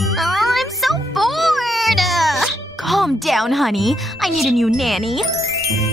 Oh, I'm so bored! Uh, calm down, honey. I need a new nanny.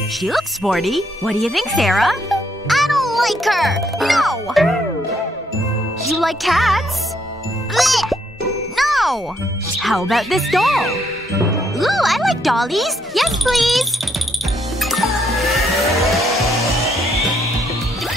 She looks sporty. What do you think, Sarah? I don't like her! No! You like cats? Blech. No! How about this doll? Ooh, I like dollies. Yes, please!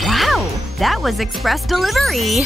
Wow. That was express delivery.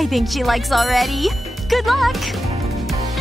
I think she likes already. Good luck.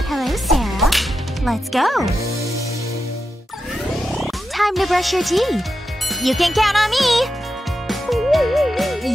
Hello, Sarah. Let's go. Time to brush your teeth. You can count on me!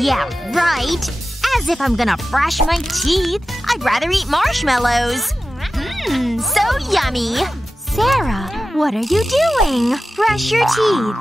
Yeah, right. As if I'm gonna brush my teeth. I'd rather eat marshmallows. Mmm, so yummy. Sarah, what are you doing? Brush your teeth.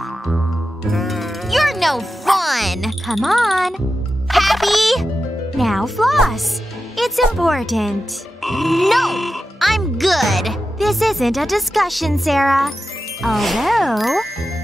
You're no fun. Come on. Happy? Now floss. It's important. No! I'm good. This isn't a discussion, Sarah. Although,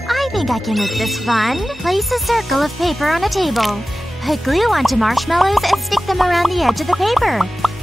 I think I can make this fun. Place a circle of paper on a table. Put glue onto marshmallows and stick them around the edge of the paper.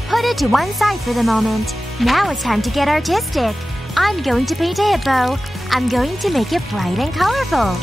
Put it to one side for the moment. Now it's time to get artistic. I'm going to paint a hippo. I'm going to make it bright and colorful.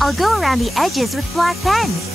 I'll go around the edges with black pen.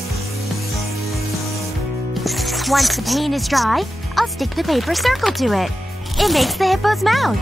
Once the paint is dry, I'll stick the paper circle to it. It makes the hippo's mouth.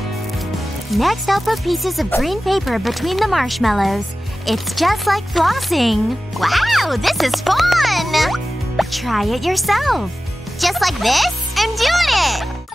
Next, I'll put pieces of green paper between the marshmallows. It's just like flossing. Wow, this is fun! Try it yourself. Just like this? I'm doing it!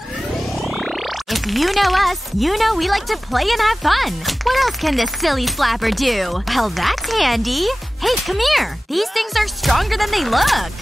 If you know us, you know we like to play and have fun. What else can this silly slapper do? Well, that's handy. Hey, come here. These things are stronger than they look.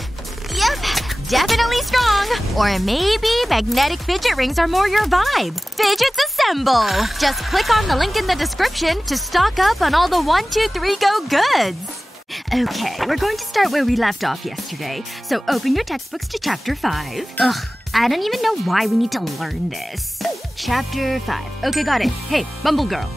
Yep. Definitely strong. Or maybe magnetic fidget rings are more your vibe. Fidgets assemble! Just click on the link in the description to stock up on all the one, two, three, go goods. Okay, we're going to start where we left off yesterday. So open your textbooks to chapter 5. Ugh, I don't even know why we need to learn this. Chapter 5. Okay, got it. Hey, Bumble Girl.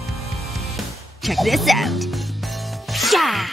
Check this out. Yeah!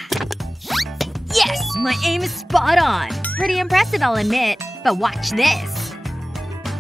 Yes! My aim is spot on. Pretty impressive, I'll admit. But watch this.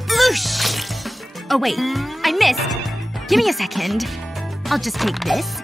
Bloosh! Oh wait. I missed. Give me a second. I'll just take this.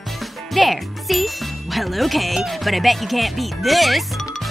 There. See? Well, okay. But I bet you can't beat this.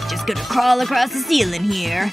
Just gonna crawl across the ceiling here.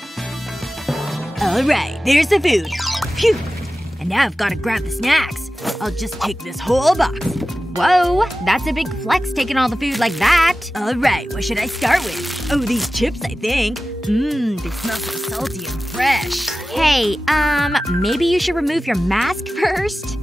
Alright, there's the food. Phew! And now I've gotta grab the snacks. I'll just take this whole box. Whoa, that's a big flex taking all the food like that. Alright, what should I start with? Oh, these chips, I think. Mmm, they smell so salty and fresh. Hey, um, maybe you should remove your mask first?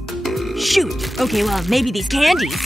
Shoot. Okay, well, maybe these candies.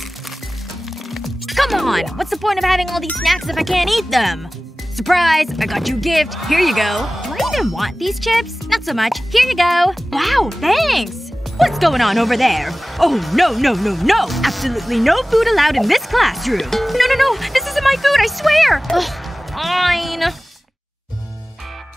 Come on! What's the point of having all these snacks if I can't eat them? Surprise! I got you a gift. Here you go. Do I even want these chips? Not so much. Here you go. Wow, thanks! What's going on over there? Oh, no, no, no, no! Absolutely no food allowed in this classroom! No, no, no! This isn't my food, I swear! Ugh, fine.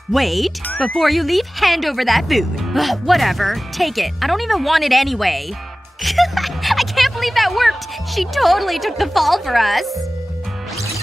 Wait. Before you leave, hand over that food. Ugh, whatever. Take it. I don't even want it anyway. I can't believe that worked! She totally took the fall for us.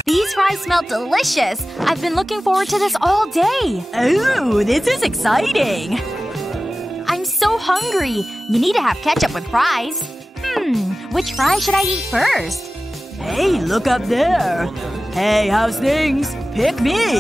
These fries smell delicious. I've been looking forward to this all day. Oh, this is exciting. So hungry. You need to have ketchup with fries. Hmm. Which fries should I eat first? Hey, look up there. Hey, how's things? Pick me.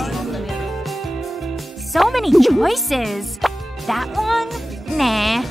So many choices. That one? Nah.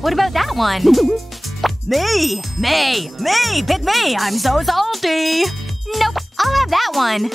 What about that one? Me! Me! Me! Pick me! I'm so salty! Nope. I'll have that one.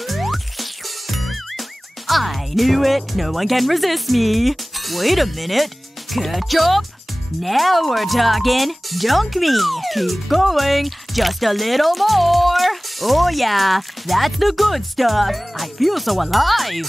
I knew it. No one can resist me. Wait a minute. Ketchup? Now we're talking. Dunk me. Keep going. Just a little more. Oh yeah. That's the good stuff. I feel so alive.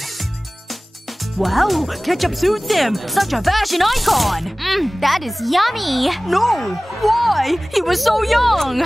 Wow. Ketchup suits him. Such a fashion icon. Mmm. That is yummy. No. Why? He was so young.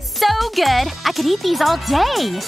So good. I could eat these all day.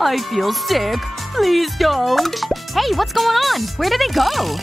I feel sick. Please don't. Hey, what's going on? Where did they go?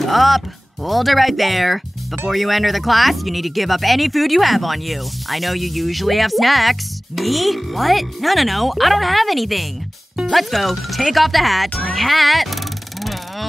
Stop. Hold it right there. Before you enter the class, you need to give up any food you have on you. I know you usually have snacks. Me? What? No, no, no. I don't have anything. Let's go. Take off the hat. My hat.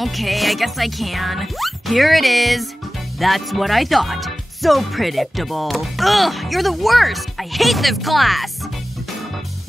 Okay, I guess I can. Here it is. That's what I thought. So predictable. Ugh, you're the worst! I hate this class!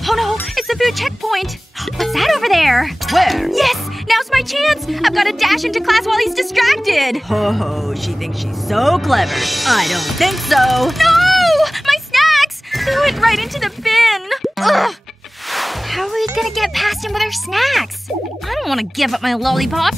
Oh no, it's the food checkpoint! What's that over there? Where? Yes! Now's my chance! I've gotta dash into class while he's distracted! Ho ho, she thinks she's so clever. I don't think so. No! My snacks! They went right into the bin! Ugh! How are we gonna get past him with our snacks? I don't want to give up my lollipop.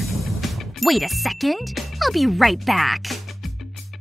Wait a second. I'll be right back.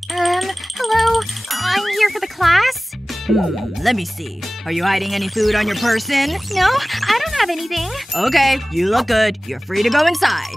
Um, hello? I'm here for the class? Hmm, let me see. Are you hiding any food on your person? No, I don't have anything. Okay, you look good. You're free to go inside.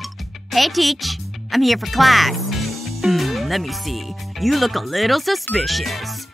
Hey, Teach. I'm here for class. Hmm, let me see. You look a little suspicious.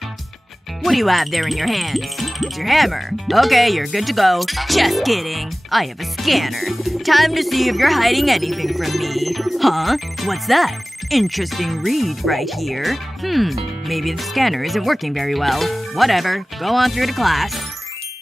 What do you have there in your hands? It's your hammer. Okay, you're good to go. Just kidding. I have a scanner. Time to see if you're hiding anything from me. Huh? What's that? Interesting read right here. Hmm, maybe the scanner isn't working very well. Whatever. Go on through to class.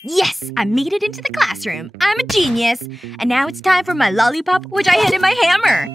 Yes! I made it into the classroom. I'm a genius. And now it's time for my lollipop, which I hid in my hammer.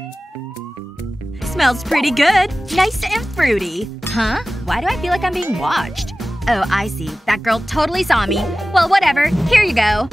Smells pretty good. Nice and fruity. Huh? Why do I feel like I'm being watched? Oh, I see. That girl totally saw me. Well, whatever. Here you go.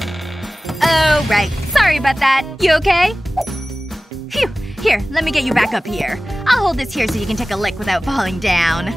Oh, right. Sorry about that. You okay? Phew. Here, let me get you back up here. I'll hold this here so you can take a lick without falling down.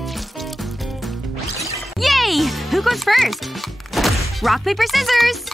Yay! Who goes first? Rock, paper, scissors!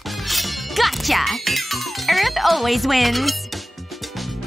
Gotcha! Earth always wins.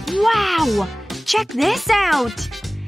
Wow! Check this out!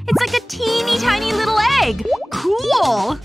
It's like a teeny tiny little egg! Cool!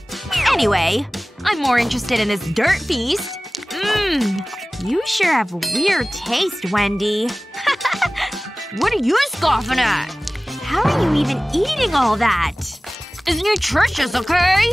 Anyway, I'm more interested in this dirt feast. Mmm. You sure have weird taste, Wendy. what are you scoffing at? How are you even eating all that? It's nutritious, okay?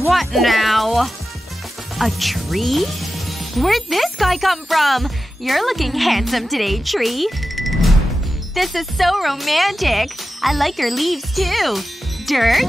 What now? A tree? Where'd this guy come from? You're looking handsome today, tree. This is so romantic. I like your leaves, too. Dirt?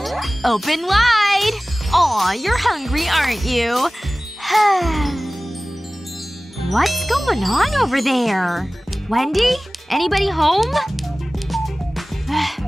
Open wide. Aw, you're hungry, aren't you? What's going on over there? Wendy? Anybody home?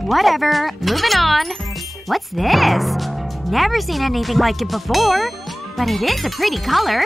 Whatever. Moving on. What's this? Never seen anything like it before. But it is a pretty color.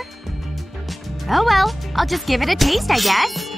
Oh well. I'll just give it a taste, I guess.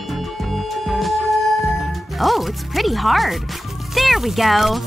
Oh, it's pretty hard. There we go.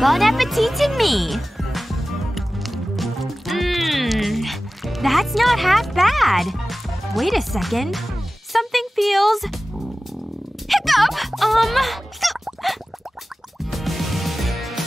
Bon appetit to me! Mmm. That's not half bad. Wait a second. Feels… Hiccup! Um…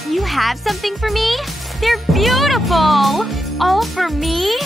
You have something for me? They're beautiful! All for me?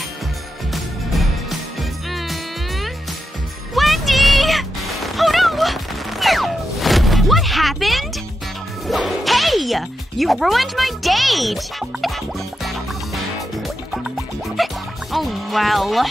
Mm. Wendy! Oh no! What happened? Hey! You ruined my date! oh well.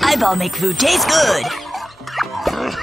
Eyeball make food taste good.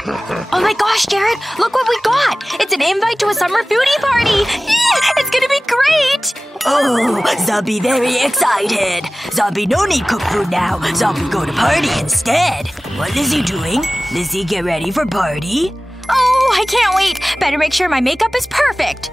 Oh my gosh, Jared! Look what we got! It's an invite to a summer foodie party! Yeah, it's gonna be great! Oh, Zombie very excited. Zombie no need cook food now. Zombie go to party instead. What Lizzie doing? Lizzie get ready for party? Oh, I can't wait! Better make sure my makeup is perfect!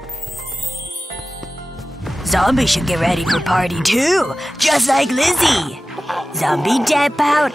Zombie should get ready for party too. Just like Lizzie. Zombie dab out.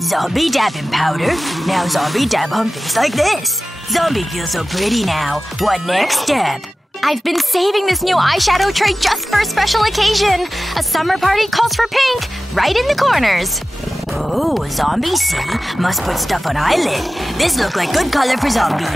Zombie dabbing powder. Now zombie dab on face like this. Zombie feels so pretty now. What next step? I've been saving this new eyeshadow tray just for a special occasion! A summer party calls for pink! Right in the corners! Oh, zombie see? Must put stuff on eyelid. This look like good color for zombie.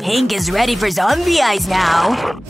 Pink is ready for zombie eyes now.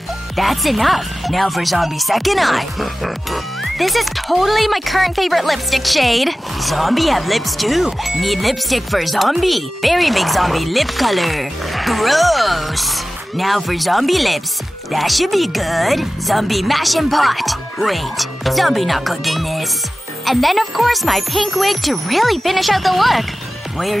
That's enough. Now for zombie second eye. This is totally my current favorite lipstick shade. Zombie have lips too. Need lipstick for zombie. Very big zombie lip color. Gross. Now for zombie lips. That should be good. Zombie mashing pot. Wait. Zombie not cooking this. And then of course my pink wig to really finish out the look. Where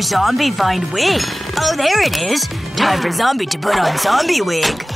zombie find wig? Oh, there it is. Time for zombie to put on zombie wig.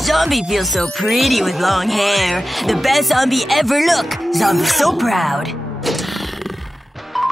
Zombie feels so pretty with long hair. The best zombie ever look. Zombie's so proud.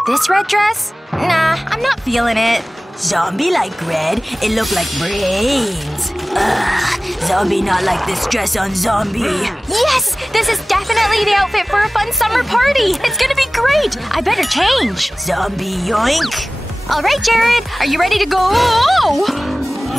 This red dress? Nah, I'm not feeling it. Zombie like red? It look like brains. Ugh. Zombie not like this dress on zombie. Yes! This is definitely the outfit for a fun summer party! It's gonna be great! I better change. Zombie yoink. Alright, Jared. Are you ready to go?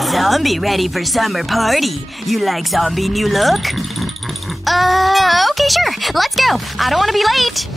Zombie ready for summer party. You like zombie new look? Uh, okay, sure. Let's go. I don't want to be late.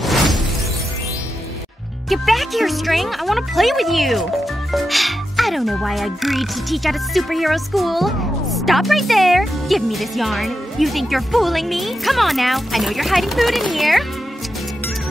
Get back here, String. I want to play with you. I don't know why I agreed to teach at a superhero school. Stop right there. Give me this yarn. You think you're fooling me? Come on now. I know you're hiding food in here.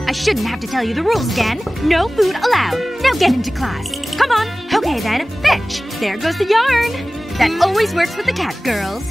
I shouldn't have to tell you the rules again. No food allowed. Now get into class. Come on. Okay then. Fetch. There goes the yarn. That always works with the cat girls.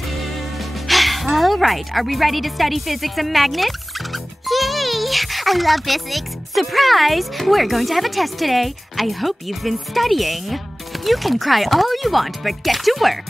Alright, are we ready to study physics and magnets? Yay! I love physics. Surprise! We're going to have a test today. I hope you've been studying. You can cry all you want, but get to work.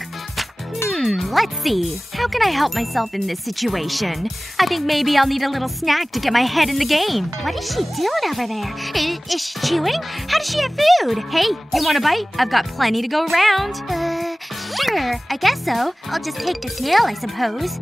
Hmm, let's see. How can I help myself in this situation? I think maybe I'll need a little snack to get my head in the game. What is she doing over there? Is, is she chewing? How does she have food? Hey, you want a bite? I've got plenty to go around. Uh, sure. I guess so. I'll just take this meal, I suppose.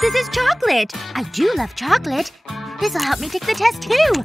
This is chocolate. I do love chocolate. This'll help me take the test, too.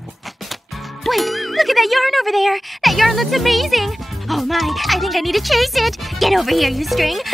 Wait, look at that yarn over there. That yarn looks amazing. Oh my, I think I need to chase it. Get over here, you string.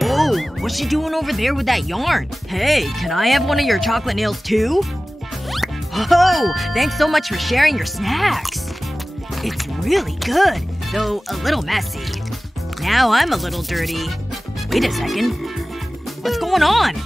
Whoa, what's she doing over there with that yarn? Hey, can I have one of your chocolate nails too? Oh, thanks so much for sharing your snacks. It's really good, though a little messy. Now I'm a little dirty. Wait a second. What's going on?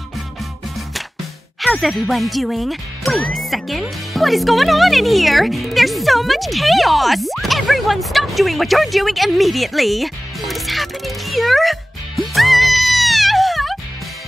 How's everyone doing? Wait a second. What is going on in here? There's so much chaos! Everyone stop doing what you're doing immediately! What is happening here?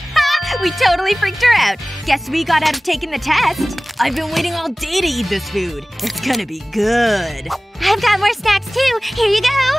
Ah! we totally freaked her out. Guess we got out of taking the test. I've been waiting all day to eat this food. It's gonna be good. I've got more snacks too. Here you go.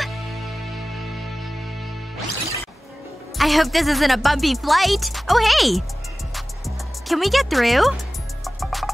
I hope this isn't a bumpy flight. Oh hey! Can we get through?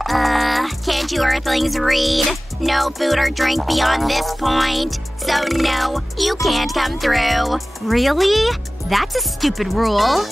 Uh, can't you earthlings read? No food or drink beyond this point. So no, you can't come through. Really? That's a stupid rule.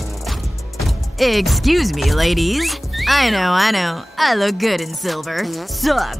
Excuse me, ladies. I know, I know. I look good in silver. Sup?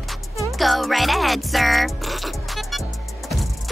Go right ahead, sir.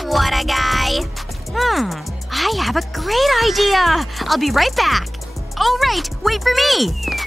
What a guy. Hmm. I have a great idea! I'll be right back. Oh right! Wait for me!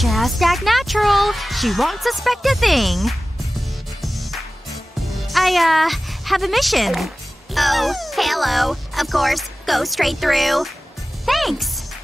Just act natural. She won't suspect a thing. I, uh, have a mission. Oh, hello. Of course. Go straight through. Thanks.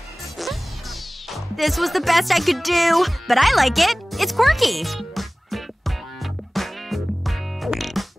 This was the best I could do. But I like it. It's quirky.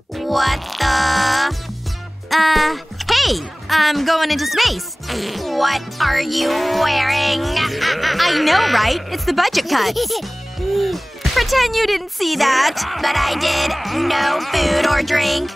What the… Uh, hey! I'm going into space. What are you wearing? I know, right? It's the budget cuts. Pretend you didn't see that. But I did. No food or drink.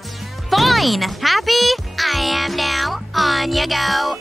Fine. Happy? I am now. On you go.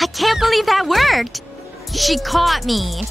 I can't believe that worked. She caught me.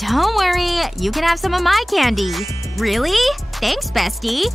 Don't worry. You can have some of my candy. Really? Thanks, bestie.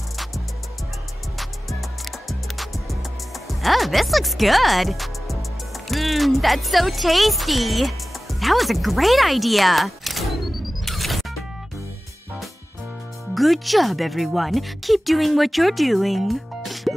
Oh, this looks good. Mmm, that's so tasty. That was a great idea. Good job, everyone. Keep doing what you're doing.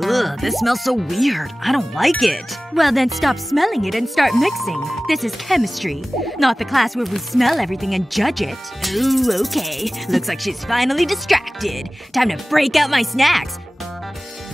Ugh, this smells so weird. I don't like it. Well then stop smelling it and start mixing. This is chemistry. Not the class where we smell everything and judge it. Ooh, okay. Looks like she's finally distracted. Time to break out my snacks.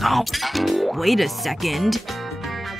Oh. Wait a second.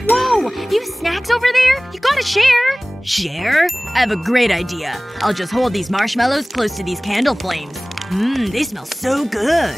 Whoa! You have snacks over there? You gotta share! Share? I have a great idea. I'll just hold these marshmallows close to these candle flames. Mmm, they smell so good.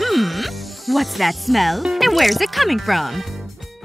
Hmm? What's that smell? And where's it coming from?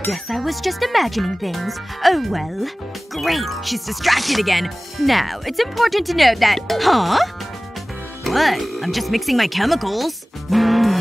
Guess I was just imagining things. Oh well. Great! She's distracted again. Now, it's important to note that- Huh? What? I'm just mixing my chemicals. Mmm.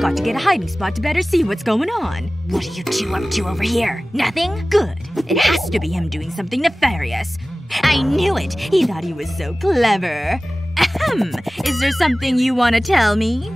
Got to get a hiding spot to better see what's going on. What are you two up to over here? Nothing? Good. It has to be him doing something nefarious. I knew it! He thought he was so clever. Ahem. Is there something you want to tell me?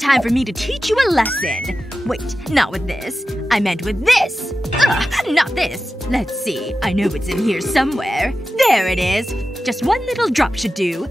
Time for me to teach you a lesson. Wait, not with this. I meant with this. Ugh, not this. Let's see. I know it's in here somewhere. There it is. Just one little drop should do.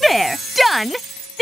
There. Done!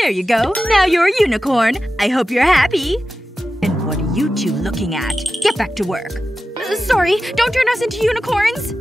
There you go. Now you're a unicorn. I hope you're happy. And what are you two looking at? Get back to work. Uh, sorry. Don't turn us into unicorns.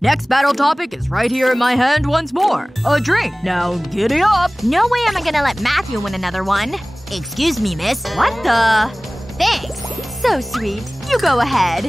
Next battle topic is right here in my hand once more. A drink. Now giddy up. No way am I gonna let Matthew win another one. Excuse me, miss. What the? Thanks. So sweet. You go ahead.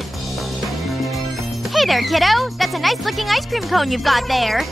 Hey there, kiddo. That's a nice looking ice cream cone you've got there.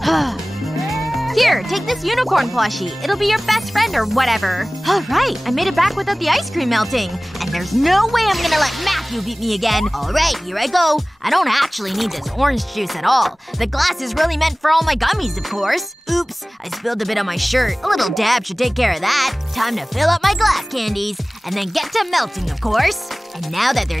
Here, take this unicorn plushie. It'll be your best friend or whatever. Alright, I made it back without the ice cream melting. and there's no way I'm gonna let Matthew beat me again. Alright, here I go. I don't actually need this orange juice at all. The glass is really meant for all my gummies, of course. Oops. I spilled a bit on my shirt. A little dab should take care of that. Time to fill up my glass candies. And then get to melting, of course. And now that they're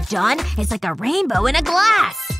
done, it's like a rainbow in a glass.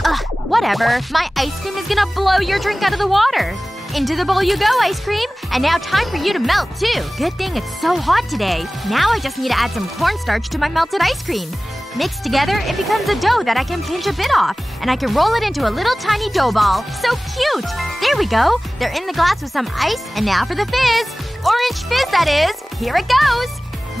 Ugh, whatever. My ice cream is gonna blow your drink out of the water. Into the bowl you go, ice cream! And now time for you to melt, too. Good thing it's so hot today. Now I just need to add some cornstarch to my melted ice cream. Mixed together, it becomes a dough that I can pinch a bit off. And I can roll it into a little tiny dough ball. So cute! There we go. They're in the glass with some ice, and now for the fizz. Orange fizz, that is. Here it goes!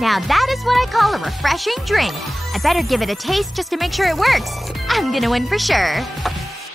Now that is what I call a refreshing drink. I better give it a taste just to make sure it works. I'm gonna win for sure.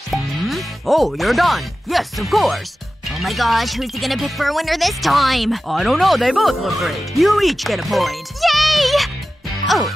Hmm? Oh, you're done. Yes, of course. Oh my gosh, who's he gonna pick for a winner this time? I don't know. They both look great. You each get a point. Yay! Oh,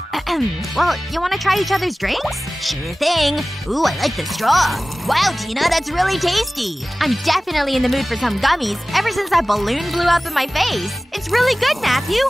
well, you wanna try each other's drinks? Sure thing. Ooh, I like the straw. Wow, Tina, that's really tasty. I'm definitely in the mood for some gummies ever since that balloon blew up in my face. It's really good, Matthew.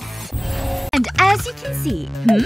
And as you can see Hmm?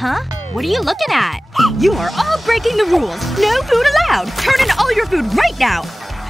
Huh? What are you looking at? You are all breaking the rules. No food allowed. Turn in all your food right now.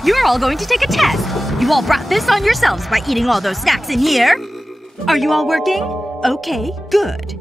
You're all going to take a test. You all brought this on yourselves by eating all those snacks in here. Are you all working? Okay, good.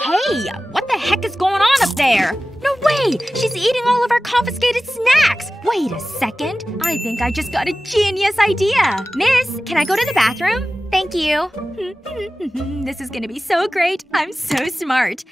Hey! What the heck is going on up there? No way! She's eating all of our confiscated snacks! Wait a second. I think I just got a genius idea. Miss, can I go to the bathroom? Thank you. this is gonna be so great. I'm so smart.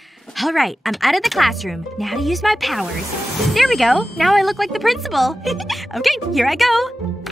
Alright, I'm out of the classroom. Now to use my powers. There we go. Now I look like the principal. okay, here I go.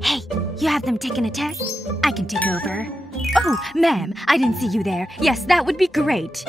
Hey, you have them taking a test? I can take over. Oh, ma'am, I didn't see you there. Yes, that would be great.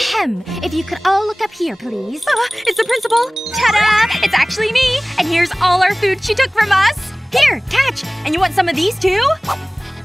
Ahem. If you could all look up here, please. Ah, it's the principal! Ta-da! It's actually me! And here's all our food she took from us! Here, catch! And you want some of these too?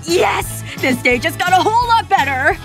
Yes! This day just got a whole lot better!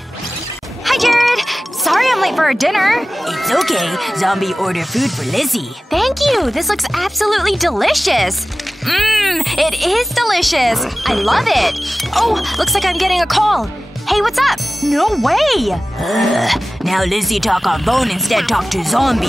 Hi, Jared! Sorry I'm late for our dinner. It's okay. Zombie ordered food for Lizzie. Thank you! This looks absolutely delicious! Mmm, it is delicious! I love it! Oh, looks like I'm getting a call. Hey, what's up? No way! Ugh. Now Lizzie talk on phone instead talk to zombie.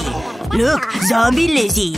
Look, zombie Lizzie.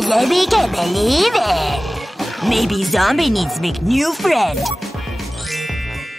Zombie can't believe it. Maybe zombie needs to make new friend.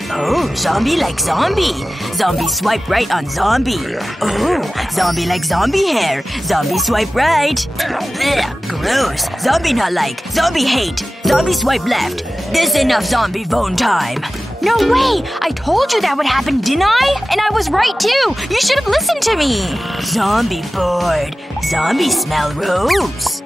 Oh, zombie like zombie. Zombie swipe right on zombie. Oh, zombie like zombie hair. Zombie swipe right. Ugh, gross. Zombie not like. Zombie hate. Zombie swipe left. This enough zombie phone time. No way! I told you that would happen, didn't I? And I was right too! You should have listened to me! Zombie bored. Zombie smell rose.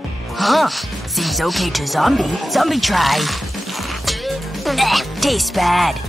Huh. Seems okay to zombie. Zombie try. Eh, tastes bad.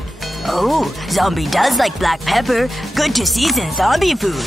Oh, zombie does like black pepper. Good to season zombie food.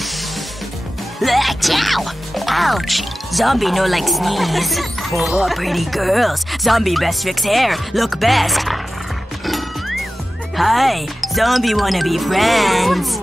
Chow! Ouch! Zombie no like sneeze. Oh, pretty girls. Zombie best fix hair. Look best. Hi. Zombie wanna be friends.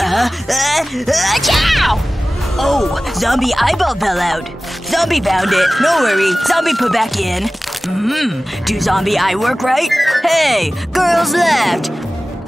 Uh, uh, uh, chow! Oh, zombie eyeball fell out. Zombie found it. No worry. Zombie put back in. Hmm. Do zombie eye work right? Hey! Girls left!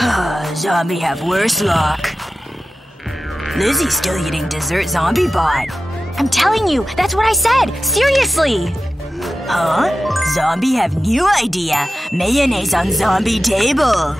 Ah, zombie have worse luck. Lizzie's still eating dessert zombie bot. I'm telling you, that's what I said! Seriously! Huh? Zombie have new idea. Mayonnaise on zombie table.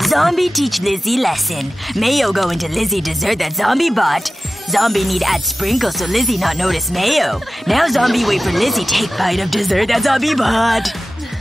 Zombie teach Lizzie lesson. Mayo go into Lizzie dessert that zombie bought. Zombie need add sprinkles so Lizzie not notice mayo. Now zombie wait for Lizzie take bite of dessert that zombie bought.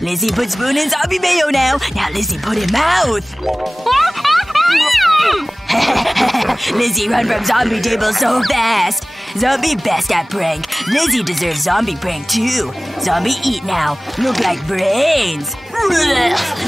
Lizzie put spoon in zombie mayo now. Now Lizzie put in mouth. Lizzie run from zombie table so fast. Zombie best at prank. Lizzie deserves zombie prank too. Zombie eat now. Look like brains.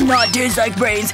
Not taste like brains.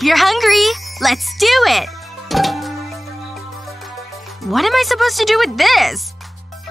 You're hungry? Let's do it! What am I supposed to do with this?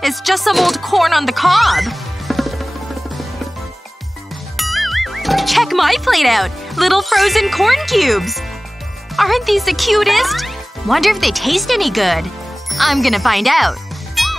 It's just some old corn on the cob. Check my plate out! Little frozen corn cubes! Aren't these the cutest? Wonder if they taste any good. I'm gonna find out.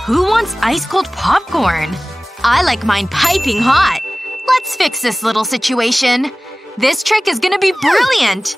Who wants ice-cold popcorn? I like mine piping hot. Let's fix this little situation. This trick is gonna be brilliant!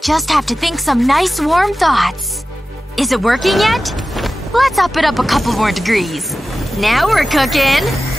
Just have to think some nice warm thoughts. Is it working yet? Let's up it up a couple more degrees. Now we're cooking!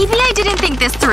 Maybe I didn't think this through.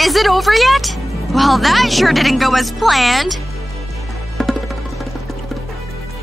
Is it over yet? Well, that sure didn't go as planned.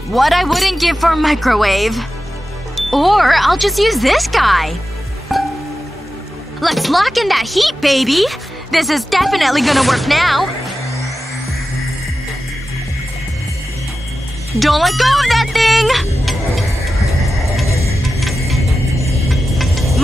What I wouldn't give for a microwave. Or I'll just use this guy. Let's lock in that heat, baby! This is definitely gonna work now. Don't let go of that thing!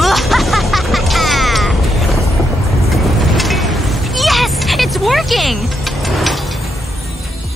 yes! It's working!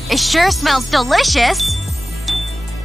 It sure smells delicious.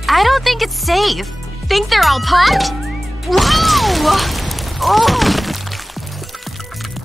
I don't think it's safe. Think they're all popped? Whoa! Oh.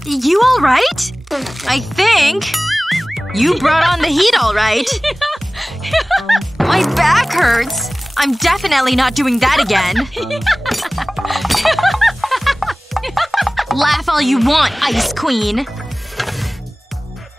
You alright? I think. You brought on the heat alright. My back hurts. I'm definitely not doing that again. Laugh all you want, Ice Queen.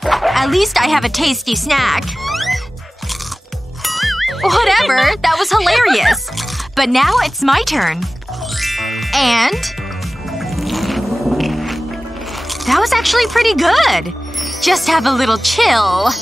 At least I have a tasty snack. Whatever. That was hilarious. But now it's my turn. And… That was actually pretty good. Just have a little chill.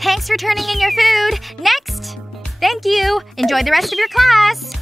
Thanks for turning in your food. Next! Thank you. Enjoy the rest of your class.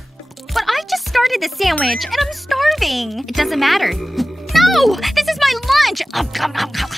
But I just started the sandwich, and I'm starving. It doesn't matter. No! This is my lunch! Um, um, um, um.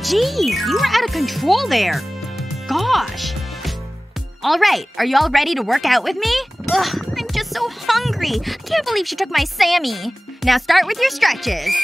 Jeez, you were out of control there. Gosh. Alright, are you all ready to work out with me? Ugh, I'm just so hungry. I can't believe she took my Sammy. Now start with your stretches.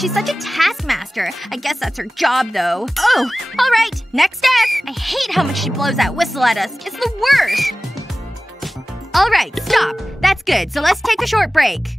She's such a taskmaster. I guess that's her job, though. Oh, alright, next step. I hate how much she blows that whistle at us. It's the worst. Alright, stop. That's good, so let's take a short break.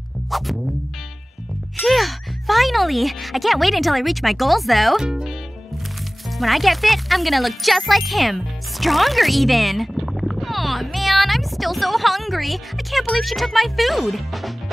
Phew. Finally! I can't wait until I reach my goals, though. When I get fit, I'm gonna look just like him. Stronger, even. Aw, man, I'm still so hungry. I can't believe she took my food.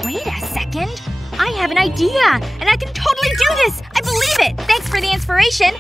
Wait a second. I have an idea! And I can totally do this! I believe it! Thanks for the inspiration!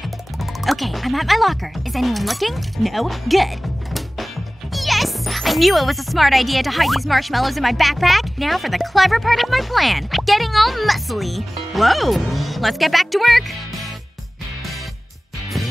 Okay, I'm at my locker. Is anyone looking? No? Good. Yes! I knew it was a smart idea to hide these marshmallows in my backpack. Now for the clever part of my plan. Getting all muscly. Whoa. Let's get back to work.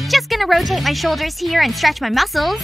Just gonna rotate my shoulders here and stretch my muscles.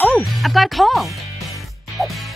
Oh! I've got a call.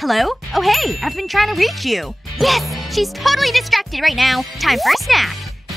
Hello? Oh hey, I've been trying to reach you. Yes! She's totally distracted right now. Time for a snack.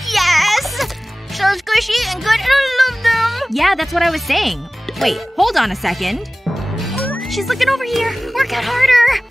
Yes! So squishy and good and I love them! Yeah, that's what I was saying. Wait, hold on a second. Oh, she's looking over here. Work out harder.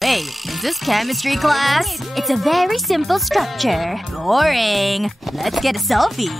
Hey, is this chemistry class? It's a very simple structure. Boring. Let's get a selfie.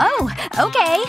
Oh, okay.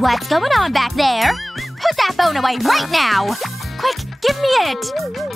What's going on back there? Put that phone away right now! Quick, give me it!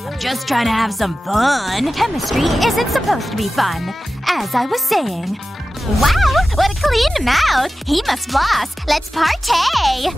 I'm just trying to have some fun. Chemistry isn't supposed to be fun. As I was saying. Wow! What a clean mouth! He must floss. Let's partay!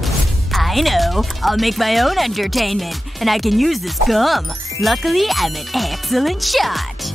I know. I'll make my own entertainment. And I can use this gum. Luckily, I'm an excellent shot.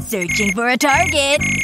Searching for a target.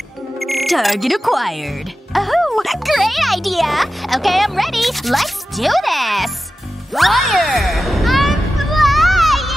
Target acquired. Oh, great idea! Okay, I'm ready. Let's do this! Fire! I'm flying!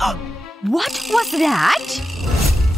Uh, what was that?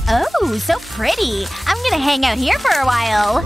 Oh, so pretty. I'm gonna hang out here for a while.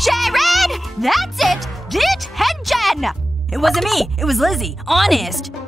Jared! That's it! Detention! It wasn't me. It was Lizzie. Honest.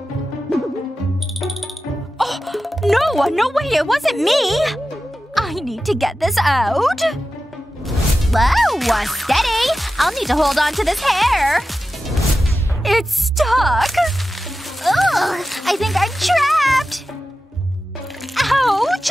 Oh, No, no way, it wasn't me! To get this out. Whoa, steady! I'll need to hold on to this hair. It's stuck! Ugh, I think I'm trapped! Ouch!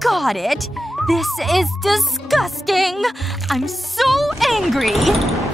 Got it. This is disgusting. I'm so angry.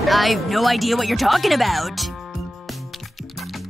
I've no idea what you're talking about.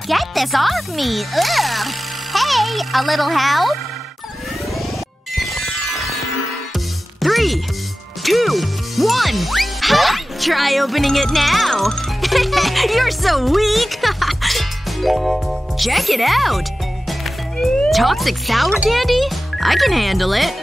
Get this off me! Ugh! Hey, a little help? Three, two, one. Ha! Try opening it now. You're so weak. Check it out. Toxic sour candy? I can handle it.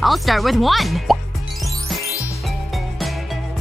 I'll start with one.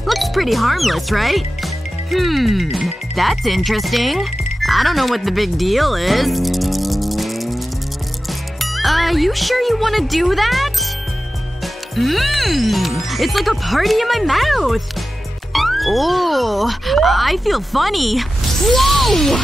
Looks pretty harmless, right? Hmm. That's interesting. I don't know what the big deal is. Uh, you sure you want to do that? Mmm. It's like a party in my mouth. Oh. I feel funny. Whoa!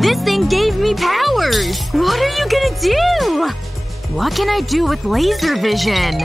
This thing gave me powers! What are you gonna do? What can I do with laser vision?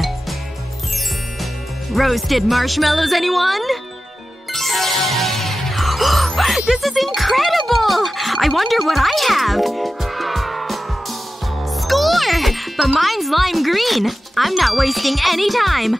Roasted marshmallows, anyone? this is incredible! I wonder what I have. But mine's lime green. I'm not wasting any time.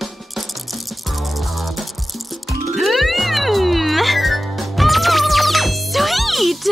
Mmm! Sweet!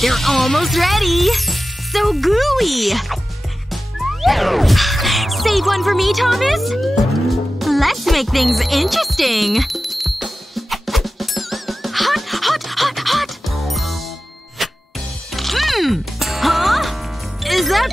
They're almost ready. So gooey. Save one for me, Thomas? Let's make things interesting.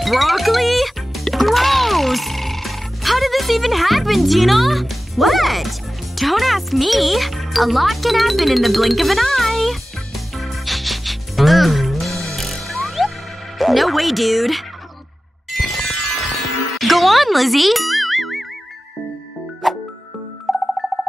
Broccoli? Gross! How did this even happen, Tina? What? Don't ask me. A lot can happen in the blink of an eye. Ugh. No way, dude. Go on, Lizzie.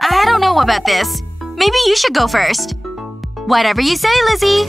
I don't know about this. Maybe you should go first. Whatever you say, Lizzie.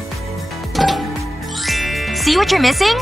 See what you're missing?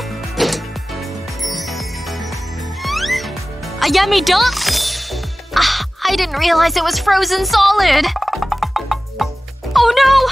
A yummy dump? Ah, I didn't realize it was frozen solid. Oh no!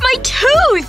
My tooth!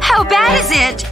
How bad is it?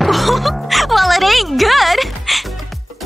well, it ain't good.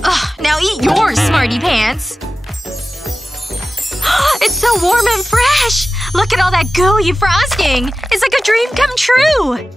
Ugh, now eat yours, smarty pants. it's so warm and fresh! Look at all that gooey frosting! It's like a dream come true!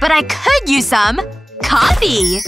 But I could use some. Coffee!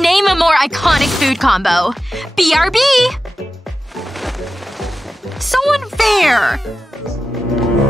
Name a more iconic food combo. BRB! So unfair!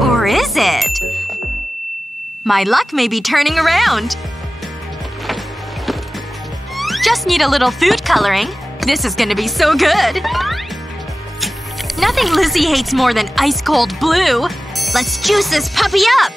Or is it? My luck may be turning around. Just need a little food coloring. This is gonna be so good. Nothing Lizzie hates more than ice-cold blue. Let's juice this puppy up!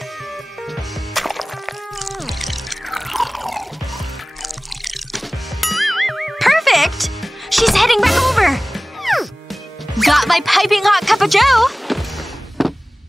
My piping hot cup of joe!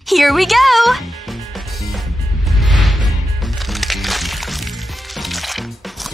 Here we go!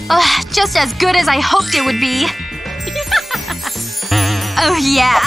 Ugh, just as good as I hoped it would be. oh yeah?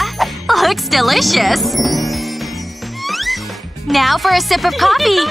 Looks delicious. Now for a sip of coffee.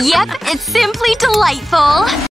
yep, it's simply delightful.